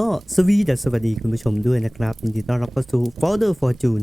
ก็สวีดัสสวัสดีคุณผู้ชมด้วยนะครับยินดีต้อนรับเข้าสู่ Folder Fortune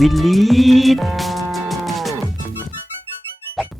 วิลลีด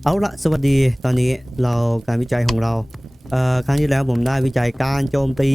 เอาละสวัสดีตอนนี้เราการวิจัยของเราเอ่อครั้งที่แล้วผมได้วิจัยการโจมตี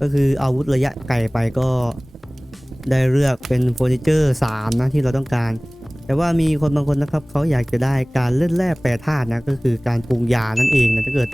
ก็คืออาวุธระยะไกลไปก็ได้เลือกเป็นเฟอร์นิเจอร์3นะที่เราต้องการ แต่ว่ามีคนบางคนนะครับเขาอยากจะได้การเล่นแร่แปรธาตุนะก็คือการปรุงยานั่นเองนะถ้าเกิด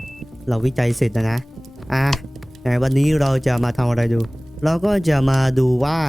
เราวิจัยเสร็จนะนะอะ ในวันนี้เราจะมาทำอะไรดู เราก็จะมาดูว่า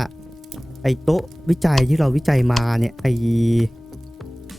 ไอ้โต๊ะวิจัยที่เราวิจัยมาเนี่ยไอ้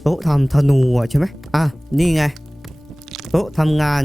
โต๊ะทำธนูใช่ไหมอะนี่ไงโต๊ะทำงาน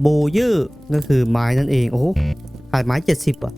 โบยอร์ก็คือไม้นั่นเองโอ้หขาดไม้ 70อะ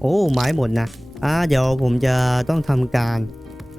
โอ้ไม้หมดนะอะเดี๋ยวผมจะต้องทำการ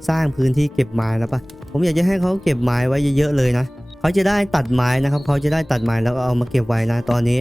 สร้างพื้นที่เก็บไม้แล้วปะผมอยากจะให้เขาเก็บไม้ไว้เยอะๆเลยนะเขาจะได้ตัดไม้นะครับเขาจะได้ตัดไม้แล้วก็เอามาเก็บไว้นะตอนนี้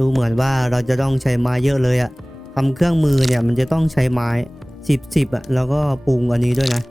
ดูเหมือนว่าเราจะต้องใช้ไม้เยอะเลยอะทำเครื่องมือเนี่ยมันจะต้องใช้ไม้ 10 10อะแล้วก็ปรุงอันนี้ด้วยนะ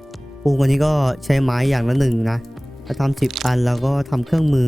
ปรุงอันนี้ก็ใช้ไม้อย่างละหนึ่งนะถ้าทำสิบอันแล้วก็ทำเครื่องมือ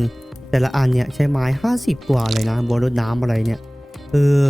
แต่ละอันเนี่ยใช้ไม้ 50 กว่าเลยนะบนรถน้ำอะไรเนี่ยเออ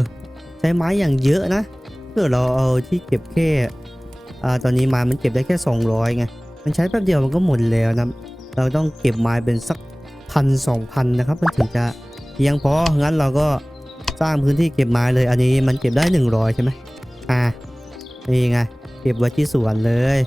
ใช้ไม้อย่างเยอะนะเพื่อเราเอาที่เก็บแค่อ่าตอนนี้ไม้มันเก็บได้แค่ 200ไงมันใช้แป๊บเดียวมันก็หมดแล้วนะเราต้องเก็บไม้เป็นสักพันสองพันนะครับ มันถึงจะเพียงพองั้นเราก็ สร้างพื้นที่เก็บไม้เลย อันนี้มันเก็บได้ 100 ใช่ไหมอ่านี่ไง เก็บไว้ที่สวนเลย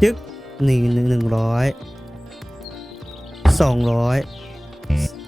จึ๊กหนึ่งหนึ่งหนึ่งร้อยสองร้อย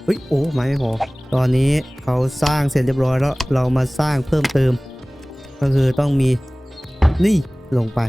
เฮ้ยโอ้ไม้ไม่พอ ตอนนี้เขาสร้างเสร็จเรียบร้อยแล้วเรามาสร้างเพิ่มเติม ก็คือต้องมีนี่ลงไป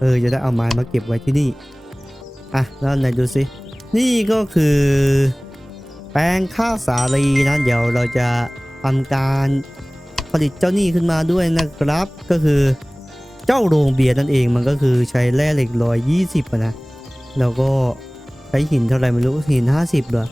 เออจะได้เอาไม้มาเก็บไว้ที่นี่ อะแล้วไหนดูสินี่ก็คือ แป้งข้าวสาลีนะเดี๋ยวเราจะทำการผลิตเจ้านี่ขึ้นมาด้วยนะครับ ก็คือเจ้าโรงเบียร์นั่นเองมันก็คือใช้แร่เหล็กร้อยยี่สิบนะแล้วก็ใช้หินเท่าไหร่ไม่รู้หินห้าสิบเหรอ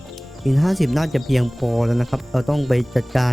หินห้าสิบน่าจะเพียงพอแล้วนะครับ เราต้องไปจัดการ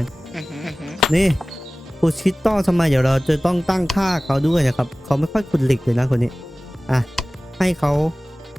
นี่ขุดคริสตัลทำไมเดี๋ยวเราจะต้องตั้งค่าเขาด้วยนะครับ เขาไม่ค่อยขุดเหล็กเลยนะคนนี้อะให้เขา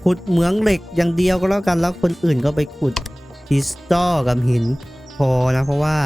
ขุดเหมืองเหล็กอย่างเดียวก็แล้วกันแล้วคนอื่นก็ไปขุด คริสตัลกับหินพอนะ เพราะว่า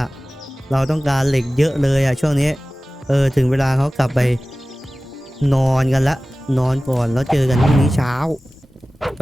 เราต้องการเหล็กเยอะเลยอะช่วงนี้ เออถึงเวลาเขากลับไปนอนกันละ นอนก่อนแล้วเจอกันพรุ่งนี้เช้า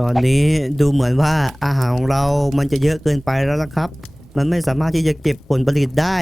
ตอนนี้ดูเหมือนว่าอาหารของเรามันจะเยอะเกินไปแล้วนะครับ มันไม่สามารถที่จะเก็บผลผลิตได้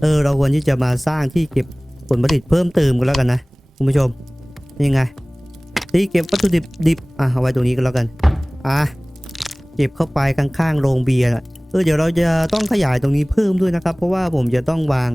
เออ เราควรที่จะมาสร้างที่เก็บผลผลิตเพิ่มเติมกันแล้วกันนะคุณผู้ชมนี่ไงที่เก็บวัตถุดิบดิบอะเอาไว้ตรงนี้ก็แล้วกัน อะ เก็บเข้าไปข้างๆโรงเบียร์น่ะเออเดี๋ยวเราจะต้องขยายตรงนี้เพิ่มด้วยนะครับ เพราะว่าผมจะต้องวาง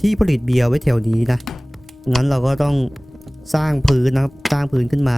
ที่ผลิตเบียร์ไว้แถวนี้นะงั้นเราก็ต้องสร้างพื้นนะครับสร้างพื้นขึ้นมา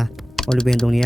บริเวณตรงนี้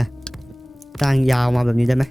สร้างยาวมาแบบนี้ได้ไหม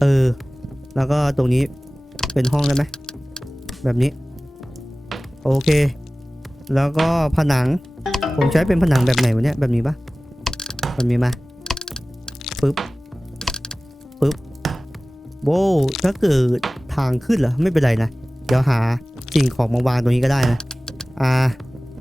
เออ แล้วก็ตรงนี้เป็นห้องได้ไหมแบบนี้ โอเค แล้วก็ผนัง ผมใช้เป็นผนังแบบไหนวะเนี่ยแบบนี้ปะแบบนี้มา โว้ถ้าเกิดทางขึ้นเหรอ ไม่เป็นไรนะ เดี๋ยวหาสิ่งของมาวางตรงนี้ก็ได้นะ อ่า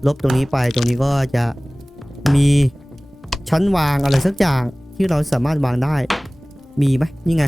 ลบตรงนี้ไป ตรงนี้ก็จะมีชั้นวางอะไรสักอย่างที่เราสามารถวางได้ มีไหมนี่ไง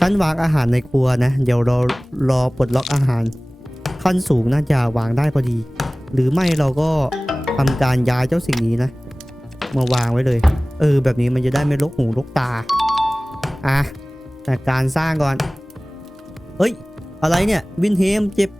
ชั้นวางอาหารในครัวนะ เดี๋ยวเรารอปลดล็อกอาหาร ขั้นสูงน่าจะวางได้พอดี หรือไม่เราก็ทำการย้ายเจ้าสิ่งนี้นะ มาวางไว้เลย เออ แบบนี้มันจะได้ไม่รกหูรกตา อะ แต่การสร้างก่อน เฮ้ย อะไรเนี่ย วินเฮมเจ็บ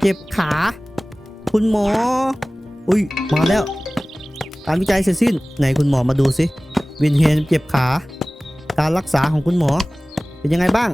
เจ็บขา คุณหมอ อุ้ย มาแล้ว การวิจัยเสร็จสิ้น ไหนคุณหมอมาดูสิ วินเฮมเจ็บขา การรักษาของคุณหมอ เป็นยังไงบ้าง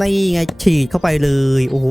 นี่ไงฉีดเข้าไปเลย โอ้โห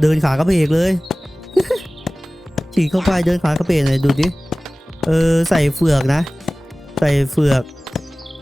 เดินขากระเพกเลย ฉีดเข้าไปเดินขากระเพกเลยดูดิ เออใส่เฟือกนะ ใส่เฟือก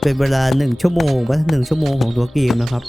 เป็นเวลา 1 ชั่วโมงปะหนึ่งชั่วโมงของตัวเกมนะครับ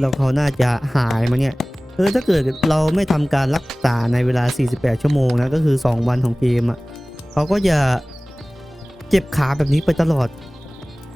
แล้วเขาน่าจะหายมาเนี่ยเออถ้าเกิดเราไม่ทำการรักษาในเวลา 48 ชั่วโมงนะก็คือ 2 วันของเกมอะ่ะเขาก็จะเจ็บขาแบบนี้ไปตลอด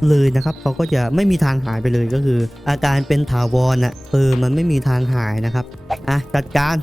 เลยนะครับเขาก็จะไม่มีทางหายไปเลยก็คือ อาการเป็นถาวรอะเออมันไม่มีทางหายนะครับอะจัดการ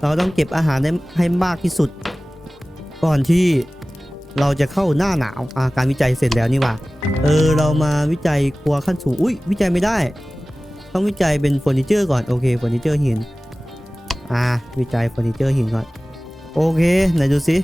เราต้องเก็บอาหารได้ให้มากที่สุด ก่อนที่ เราจะเข้าหน้าหนาวอะการวิจัยเสร็จแล้วนี่ว่า เออเรามาวิจัยครัวขั้นสูงอุ้ยวิจัยไม่ได้ ต้องวิจัยเป็นเฟอร์นิเจอร์ก่อนโอเคเฟอร์นิเจอร์หินอ่าวิจัยเฟอร์นิเจอร์หินก่อนโอเคไหนดูสิ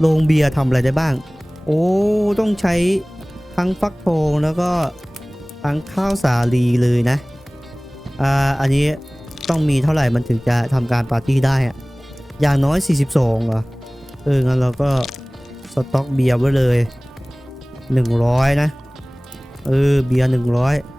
โรงเบียร์ทำอะไรได้บ้าง โอ้ต้องใช้ทั้งฟักทองแล้วก็ทั้งข้าวสาลีเลยนะอ่าอันนี้ต้องมีเท่าไหร่มันถึงจะทำการปาร์ตี้ได้อะอย่างน้อย 42เหรอเอองั้นเราก็ สต็อกเบียร์ไว้เลย100นะ เออเบียร์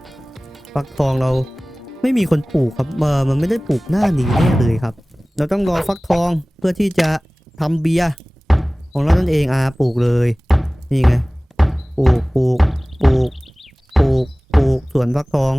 100ฟักทองเราไม่มีคนปลูกครับเออมันไม่ได้ปลูกหน้านี้แน่เลยครับ เราต้องรอฟักทองเพื่อที่จะทำเบียร์ของเรานั่นเองอ่าปลูกเลย นี่ไงปลูกปลูกปลูกปลูกปลูกสวนฟักทอง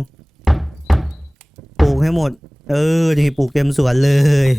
ปลูกให้หมด เออนี่ปลูกเต็มสวนเลย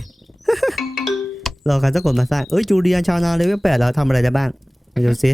รอการสะกดมาสร้าง เอ้ยจูเลียนชาวนาเลเวลแปดเราทำอะไรได้บ้างมาดูสิ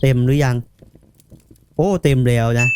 เต็มหรือยัง โอ้เต็มแล้วนะ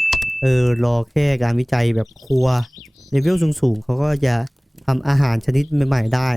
เออรอแค่การวิจัยแบบครัวเลเวลสูงๆเขาก็จะทำอาหารชนิดใหม่ๆได้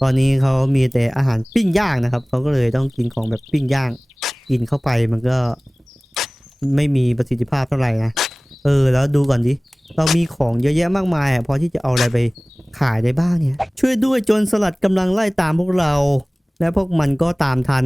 ตอนนี้เขามีแต่อาหารปิ้งย่างนะครับเขาก็เลยต้องกินของแบบปิ้งย่าง กินเข้าไปมันก็ ไม่มีประสิทธิภาพเท่าไหร่นะ เออ แล้วดูก่อนดิ เรามีของเยอะแยะมากมายอะพอที่จะเอาอะไรไปขายได้บ้างเนี่ย ช่วยด้วยโจรสลัดกำลังไล่ตามพวกเรา และพวกมันก็ตามทัน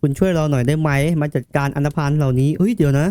คุณช่วยเราหน่อยได้ไหม มาจัดการอันธพาลเหล่านี้เฮ้ยเดี๋ยวนะ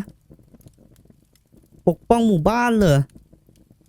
ปกป้องหมู่บ้านเหรอ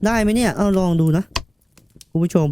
ได้ไหมเนี่ย เอาลองดูนะ คุณผู้ชม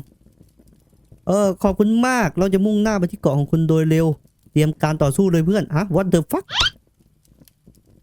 เออ ขอบคุณมาก เราจะมุ่งหน้าไปที่เกาะของคุณโดยเร็ว เตรียมการต่อสู้เลยเพื่อน ฮะ what the fuck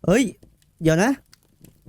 เอ้ย เดี๋ยวนะ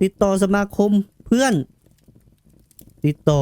ติดต่อสมาคมเพื่อน ติดต่อ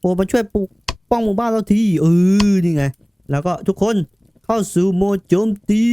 โอ้มาช่วยปกป้องหมู่บ้านเราทีเออนี่ไง แล้วก็ทุกคนเข้าสู่โมโจมตี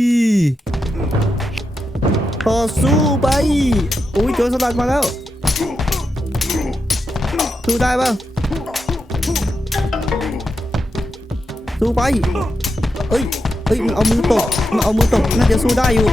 ต่อสู้ไปอุ้ยโจรสลัดมาแล้วสู้ได้ปะสู้ไปเอ้ยเอ้ยมันเอามือตกมันเอามือตกน่าจะสู้ได้อยู่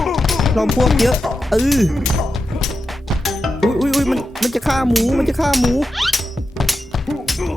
เราพวกเยอะเออ จะฆ่าหมู มันจะฆ่าหมู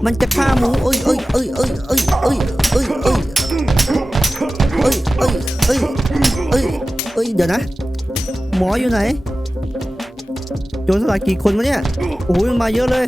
มันจะฆ่าหมู เอ้ยเอ้ยเอ้ยเอ้ยเอ้ยเอ้ยเอ้ยเอ้ยเอ้ยเอ้ยเอ้ยเอ้ยเอ้ยเดี๋ยวนะ หมออยู่ไหน โจรสลัดกี่คนวะเนี่ย โอ้ยมันมาเยอะเลย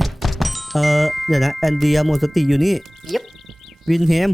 เออเดี๋ยวนะแอนเดียหมดสติอยู่นี่ Yep วินเฮม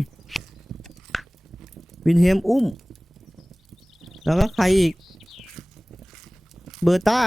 วินเฮมอุ้ม แล้วก็ใครอีก เบอร์ต้า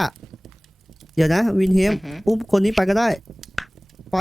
เดี๋ยวนะ วินเฮมอือหืออุ้มคนนี้ไปก็ได้ ไป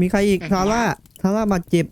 มีใครอีกอือหือทาร่าทาร่าบาดเจ็บ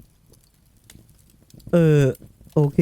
เออ โอเค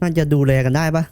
น่าจะดูแลกันได้ปะ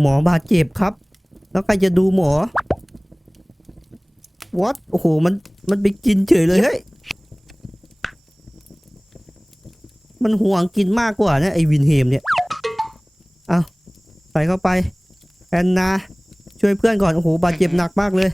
หมอบาดเจ็บครับ แล้วใครจะดูหมอ what โอ้โห มัน มันไปกินเฉยเลย เฮ้ย มันห่วงกินมากกว่านะไอ้วินเฮมเนี่ย เอาใส่เข้าไป แอนนา ช่วยเพื่อนก่อน โอ้โห บาดเจ็บหนักมากเลย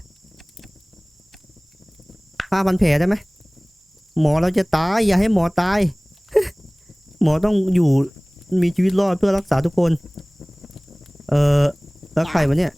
ผ้าพันแผลได้ไหม หมอเราจะตาย อย่าให้หมอตาย หมอต้องอยู่มีชีวิตรอดเพื่อรักษาทุกคน เออแล้วใครวะเนี่ย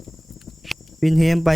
วินเฮมไป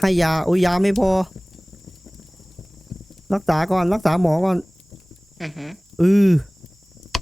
ให้ยา โอ้ยยาไม่พอ รักษาก่อน รักษาหมอก่อน Mm-hmm. เออ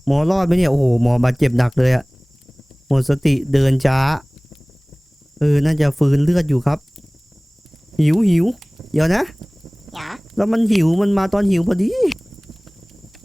หมอรอดไหมเนี่ย โอ้โห หมอบาดเจ็บหนักเลยอะหมดสติเดินช้าเออน่าจะฟื้นเลือดอยู่ครับ หิวหิวเดี๋ยวนะ Yeah. แล้วมันหิวมันมาตอนหิวพอดี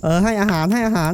เออให้อาหารให้อาหาร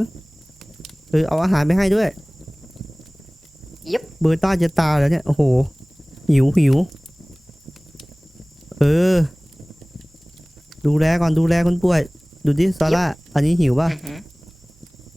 เออเอาอาหารไปให้ด้วย Yep เบอร์ต้าจะตายแล้วเนี่ยโอ้โหหิวหิว เออ ดูแลก่อนดูแลคนป่วย ดูดิซาร่าอันนี้หิวป่ะ Mm-hmm.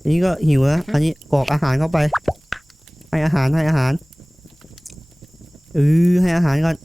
อันนี้ก็หิวนะอันนี้กรอกอาหารเข้าไป ให้อาหารให้อาหาร เออให้อาหารก่อน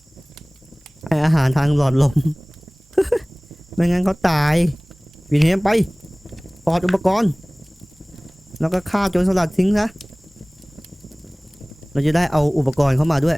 ให้อาหารทางหลอดลม ไม่งั้นเขาตายวินเฮมไปปลอดอุปกรณ์ แล้วก็ฆ่าโจรสลัดทิ้งซะ เราจะได้เอาอุปกรณ์เข้ามาด้วย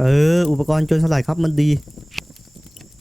เออ อุปกรณ์โจรสลัดครับมันดี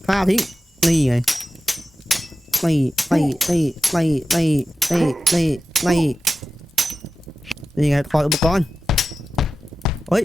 ฆ่าทิ้ง นี่ไงไม่ไม่ไม่ไม่ไม่ไม่ไม่ไม่นี่ไงถอดอุปกรณ์ เฮ้ย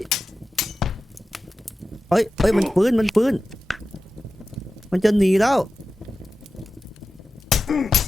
เฮ้ยเฮ้ย มันปืน มันปืน มันจะหนีแล้ว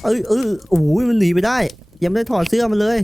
เอ้ยเออโอ้ยมันหนีไปได้ ยังไม่ได้ถอดเสื้อมันเลย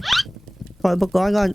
ถอดอุปกรณ์ก่อน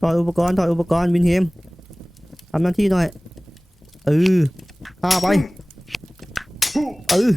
ถอดอุปกรณ์ ถอดอุปกรณ์วินเฮมทำหน้าที่หน่อย เออฆ่าไป เออ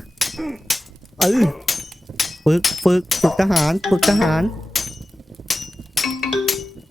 เออ ฝึก ฝึก ฝึกทหาร ฝึกทหาร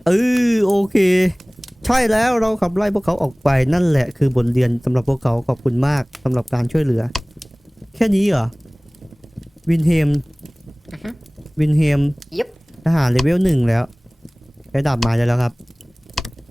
เออโอเค ใช่แล้วเราขับไล่พวกเขาออกไปนั่นแหละคือบทเรียนสำหรับพวกเขาขอบคุณมากสำหรับการช่วยเหลือ แค่นี้เหรอ วินเฮมอือฮึ วินเฮมยิบทหารเลเวลหนึ่งแล้วใช้ดาบมาได้แล้วครับ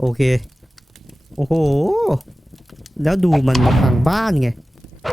โอเค โอ้โห แล้วดูมันมาพังบ้านไง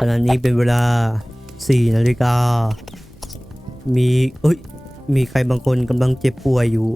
ขณะนี้เป็นเวลา4นาฬิกา มีเอ้ย มีใครบางคนกำลังเจ็บป่วยอยู่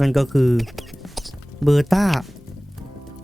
นั่นก็คือเบอร์ต้า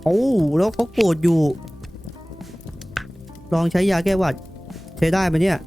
โอ้แล้วเขาโกรธอยู่ ลองใช้ยาแก้หวัด ใช้ได้ไหมเนี่ย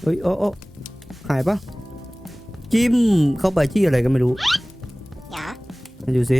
เฮ้ยโอ้โอ้หายปะจิ้มเข้าไปที่อะไรก็ไม่รู้ Ja. มาดูสิ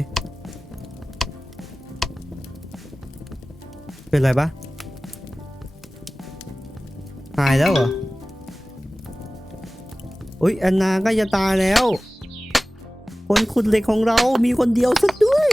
เป็นไรปะหายแล้วเหรออุ้ยแอนนาก็จะตายแล้ว คนขุดเหล็กของเรามีคนเดียวซะด้วย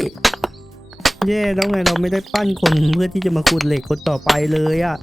แย่แล้วไงเราไม่ได้ปั้นคนเพื่อที่จะมาขุดเหล็กคนต่อไปเลยอะ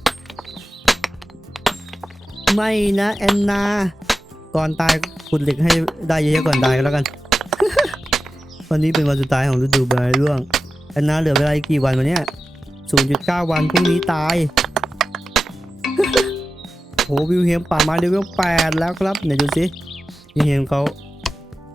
ไม่นะแอนนาก่อนตายขุดเหล็กให้ได้เยอะๆก่อนตายก็แล้วกันวันนี้เป็นวันสุดท้ายของฤดูใบไม้ร่วงแอนนาเหลือเวลาอีกกี่วันวันเนี้ย0.9 วันพรุ่งนี้ตายโหวิวเฮมป่าม้เลเวล8แล้วครับไหนดูสิวิวเฮมเขา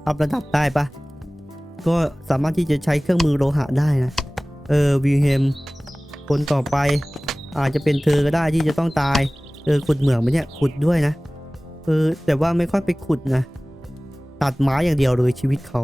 อัพระดับได้ปะก็สามารถที่จะใช้เครื่องมือโลหะได้นะ เออวิวเฮมคนต่อไป อาจจะเป็นเธอก็ได้ที่จะต้องตาย เออขุดเหมืองไหมเนี่ยขุดด้วยนะ เออแต่ว่าไม่ค่อยไปขุดนะ ตัดไม้อย่างเดียวเลยชีวิตเขา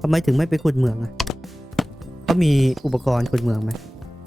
ทำไมถึงไม่ไปขุดเหมืองอะเขามีอุปกรณ์ขุดเหมืองไหม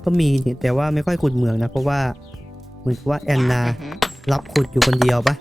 ก็มีนี่แต่ว่าไม่ค่อยขุดเหมืองนะเพราะว่าเหมือนกับว่าแอนนา Mhm. รับขุดอยู่คนเดียวปะ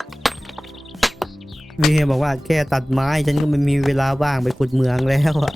วีเฮบอกว่าแค่ตัดไม้ ฉันก็ไม่มีเวลาว่างไปขุดเมืองแล้วอะ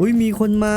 อุ้ยมีคนมา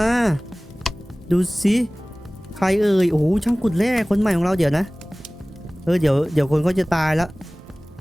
ดูสิใครเอ่ยโอ้โหช่างขุดแร่คนใหม่ของเราเดี๋ยวนะ เออเดี๋ยวเดี๋ยวคนเขาจะตายแล้ว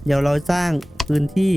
เดี๋ยวเราสร้างพื้นที่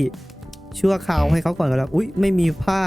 ชั่วคราวให้เขาก่อนก็แล้วอุ้ยไม่มีผ้า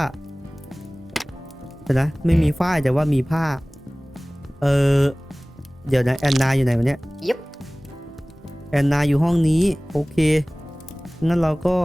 เดี๋ยวนะไม่มีฝ้ายแต่ว่ามีผ้า เออเดี๋ยวนะแอนนาอยู่ไหนวะเนี่ยยิบ แอนนาอยู่ห้องนี้ โอเค งั้นเราก็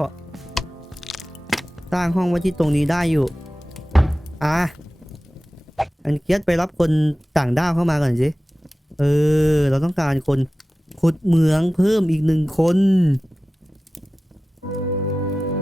สร้างห้องไว้ที่ตรงนี้ได้อยู่ อะ อันเกียดไปรับคนต่างด้าวเข้ามาก่อนสิ เออ เราต้องการคนขุดเหมืองเพิ่มอีกหนึ่งคน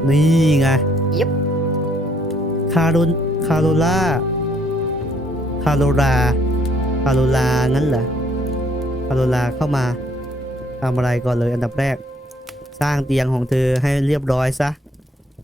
นี่ไงยิบคารุนคาโรล่า คาโรราคาโรลา งั้นเหรอ คาโรลาเข้ามา ทำอะไรก่อนเลยอันดับแรก สร้างเตียงของเธอให้เรียบร้อยซะ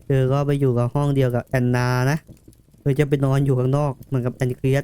เธอก็ไปอยู่กับห้องเดียวกับแอนนานะ เธอจะไปนอนอยู่ข้างนอกเหมือนกับแอนเครียส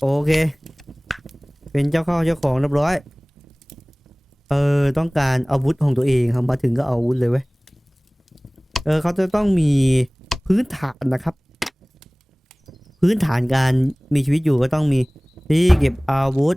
โอเค เป็นเจ้าข้าเจ้าของเรียบร้อย เออต้องการอาวุธของตัวเองครับมาถึงก็เอาอาวุธเลยเว้ย เออเขาจะต้องมีพื้นฐานนะครับ พื้นฐานการมีชีวิตอยู่ก็ต้องมีที่เก็บอาวุธ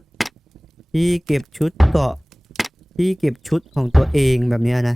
ที่เก็บชุดเกราะที่เก็บชุดของตัวเองแบบเนี้ยนะ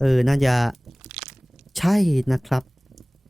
เออ น่าจะใช่นะครับ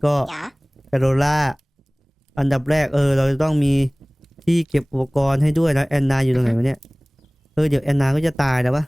ก็ Ja. แคโรล่าอันดับแรกเออ เราจะต้องมีที่เก็บอุปกรณ์ให้ด้วยนะแอนนาอยู่ตรงไหนวะเนี่ย เออ เดี๋ยวแอนนาก็จะตายแล้ววะ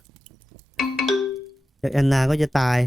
เดี๋ยวแอนนาก็จะตาย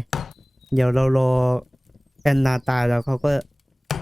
เดี๋ยวเรารอแอนนาตายแล้วเขาก็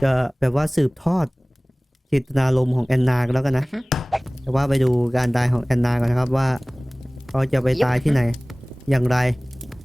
จะแบบว่าสืบทอดเจตนารมณ์ของแอนนากันแล้วกันนะอือฮึ แต่ว่าไปดูการตายของแอนนากันนะครับว่าเขาจะไปตายที่ไหน อย่างไร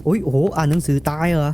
อุ้ยโอ้โหอ่านหนังสือตายเหรอ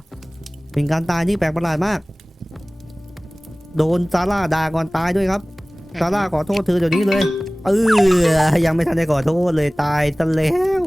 เป็นการตายที่แปลกประหลาดมาก โดนซาร่าด่าก่อนตายด้วยครับซาร่าขอโทษเธอเดี๋ยวนี้เลย เออยังไม่ทันได้ขอโทษเลยตายซะแล้ว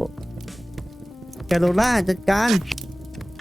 แคโรล่าจัดการ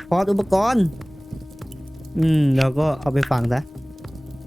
พอดอุปกรณ์ อืมเราก็เอาไปฝังซะ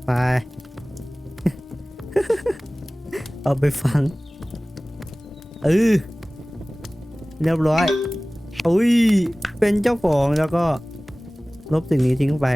ไป เอาไปฝัง เออเรียบร้อย อุ้ย เป็นเจ้าของแล้วก็ลบสิ่งนี้ทิ้งไป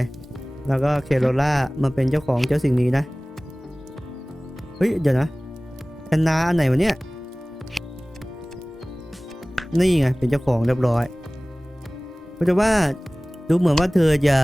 แล้วก็เคโรล่ามาเป็นเจ้าของเจ้าสิ่งนี้นะ เฮ้ย เดี๋ยวนะแอนนาอันไหนวะเนี่ย นี่ไง เป็นเจ้าของเรียบร้อยแต่ว่าดูเหมือนว่าเธอจะ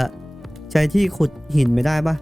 ใช้ที่ขุดหินไม่ได้ปะ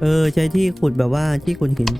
เออ ใช้ที่ขุดแบบว่าที่ขุดหิน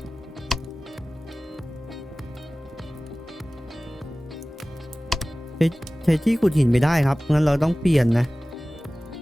ใช้ที่ขุดหินไม่ได้ครับ งั้นเราต้องเปลี่ยนนะ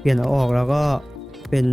เปลี่ยนเอาออกแล้วก็เป็น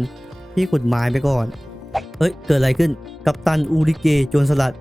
ที่ขุดไม้ไปก่อน เฮ้ย เกิดอะไรขึ้น กัปตันอูริเกโจรสลัด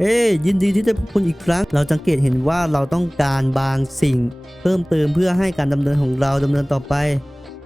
เอ้ยยินดีที่ได้พบคุณอีกครั้ง เราสังเกตเห็นว่าเราต้องการบางสิ่ง เพิ่มเติมเพื่อให้การดำเนินของเราดำเนินต่อไป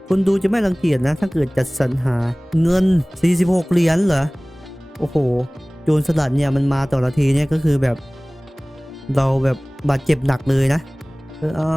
คุณดูจะไม่รังเกียจนะ ถ้าเกิดจัดสรรหาเงิน 46 เหรียญเหรอ โอ้โห โจรสลัดเนี่ยมันมาต่อละทีเนี่ยก็คือแบบ เราแบบบาดเจ็บหนักเลยนะ เออเอา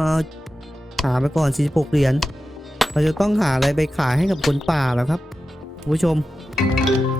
หาไปก่อน 46 เหรียญ เราจะต้องหาอะไรไปขายให้กับคนป่าแล้วครับคุณผู้ชม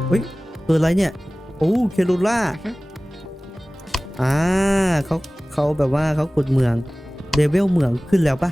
เฮ้ยเกิดอะไรเนี่ย โอ้เคลูล่า อ่าเขาเขาแบบว่าเขาขุดเหมืองเลเวลเหมืองขึ้นแล้วปะ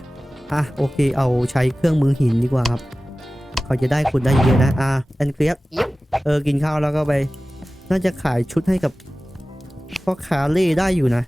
อะโอเค เอาใช้เครื่องมือหินดีกว่าครับ เขาจะได้ขุดได้เยอะนะ อะแอนเคลียสเออ กินข้าวแล้วก็ไป น่าจะขายชุดให้กับพ่อค้าเล่ได้อยู่นะ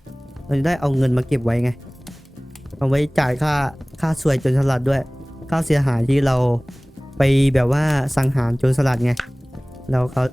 เราจะได้เอาเงินมาเก็บไว้ไง เอาไว้จ่ายค่าค่าสวยจนสลัดด้วย ค่าเสียหายที่เราไปแบบว่าสังหารโจรสลัดไงแล้วเขา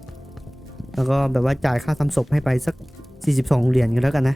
แล้วก็แบบว่าจ่ายค่าทำศพให้ไปสัก 42 เหรียญกันแล้วกันนะ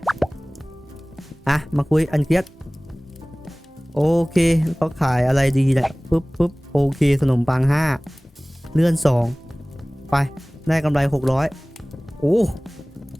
อะ มาคุยอันเครียดโอเคเขาขายอะไรดีเนี่ยปุ๊บปุ๊บโอเคขนมปัง 5 เลื่อน 2 ไป ได้กำไร 600 โอ้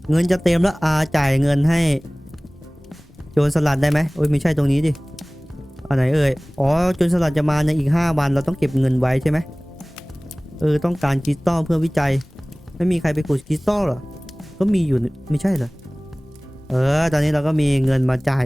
เงินจะเต็มแล้วอาจ่ายเงินให้ จรสลัดได้ไหมโอ้ยไม่ใช่ตรงนี้ดิอันไหนเอ่ยอ๋อจรสลัดจะมาในอีก 5 วันเราต้องเก็บเงินไว้ใช่ไหมเออต้องการคริสตัลเพื่อวิจัย ไม่มีใครไปขุดคริสตัลเหรอก็มีอยู่ไม่ใช่เหรอเออ ตอนนี้เราก็มีเงินมาจ่าย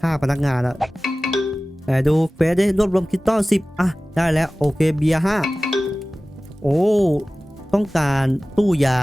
ค่าพนักงานแล้วแต่ดูเฟสได้รวบรวมคริสตัลสิบอะได้แล้วโอเคเบียร์ห้าโอ้ต้องการตู้ยา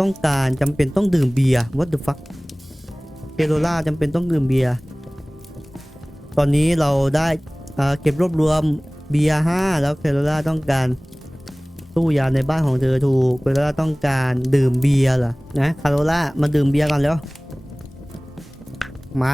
ต้องการจำเป็นต้องดื่มเบียร์ what the fuck เคโรล่าจำเป็นต้องดื่มเบียร์ ตอนนี้เราได้เก็บรวบรวมเบียร์ห้าแล้วเคโรล่าต้องการตู้ยาในบ้านของเธอถูกเคโรล่าต้องการดื่มเบียร์เหรอ นะคาโรล่ามาดื่มเบียร์กันแล้ว มา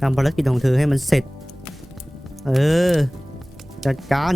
ทำภารกิจของเธอให้มันเสร็จ เออ จัดการ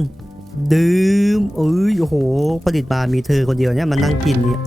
ดื่มเอ้ยโอ้โหผลิตมามีเธอคนเดียวเนี่ยมันนั่งกินเนี่ย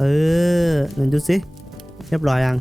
เออหนดูสิเรียบร้อยยัง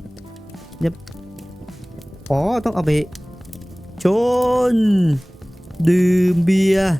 อ๋อ ต้องเอาไป ชน ดื่มเบียร์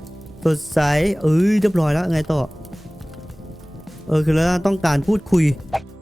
สดใส เอ้ยเรียบร้อยแล้ว ไงต่อ เออ คือแล้วต้องการพูดคุย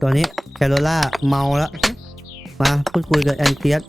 ตอนนี้แคโรล่าเมาแล้ว มาพูดคุยกับแอนเทียส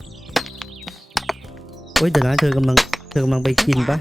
เฮ้ยเดี๋ยวนะเธอกำลังเธอกำลังไปกินปะ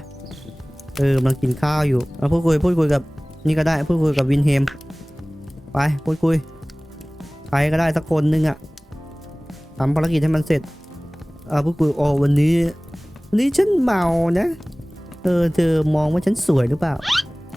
เออกำลังกินข้าวอยู่มาพูดคุยพูดคุยกับนี่ก็ได้พูดคุยกับวินเฮม ไปพูดคุยใครก็ได้สักคนหนึงอะทำภารกิจให้มันเสร็จ อ่าพูดคุยโอวันนี้วันนี้ฉันเมานะเออเธอมองว่าฉันสวยหรือเปล่า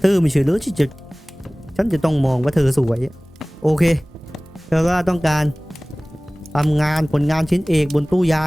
เธอไม่เชื่อหรือที่จะฉันจะต้องมองว่าเธอสวย โอเคเธอว่าต้องการทำงานผลงานชิ้นเอกบนตู้ยา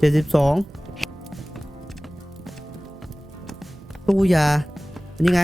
72 ตู้ยานนี้ไง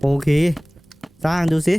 โอเค สร้างดูสิ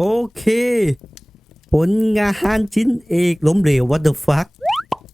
โอเค ผลงานชิ้นเอกล้มเหลว what the fuck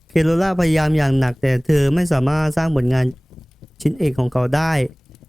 เคโรล่าพยายามอย่างหนักแต่เธอไม่สามารถสร้างผลงานชิ้นเอกของเขาได้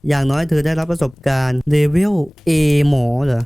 อย่างน้อยเธอได้รับประสบการณ์เลเวล A หมอเหรอ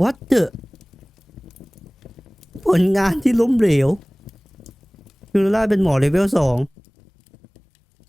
what the ผลงานที่ล้มเหลวเคโรล่าเป็นหมอเลเวลสอง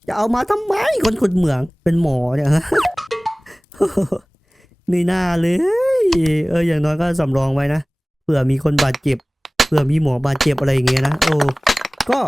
จะเอามาทำไมคนขุดเหมืองเป็นหมอเนี่ยไม่น่าเลย เอออย่างน้อยก็สำรองไว้นะเผื่อมีคนบาดเจ็บเผื่อมีหมอบาดเจ็บอะไรอย่างเงี้ยนะโอ้ก็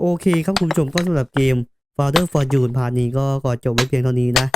โอเคครับคุณผู้ชมก็สำหรับเกม Father for June พาร์ทนี้ก็ขอจบไว้เพียงเท่านี้นะ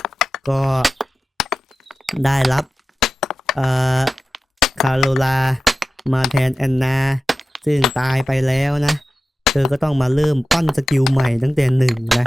ก็ได้รับเอ่อคาโรลามาแทนแอนนา ซึ่งตายไปแล้วนะ เธอก็ต้องมาเริ่มปั้นสกิลใหม่ตั้งแต่หนึ่งนะ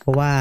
เพราะว่า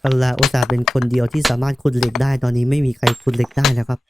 คาโรลาอุตส่าเป็นคนเดียวที่สามารถขุดเหล็กได้ตอนนี้ไม่มีใครขุดเหล็กได้แล้วครับ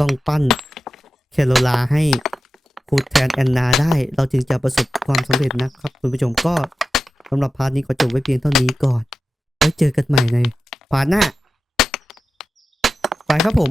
ต้องปั้นแคโรลาให้ขูดแทนแอนนาได้ เราจึงจะประสบความสำเร็จนะครับคุณผู้ชมก็สำหรับพาร์ทนี้ก็จบไว้เพียงเท่านี้ก่อนไว้เจอกันใหม่ในพาร์ทหน้า ไปครับผม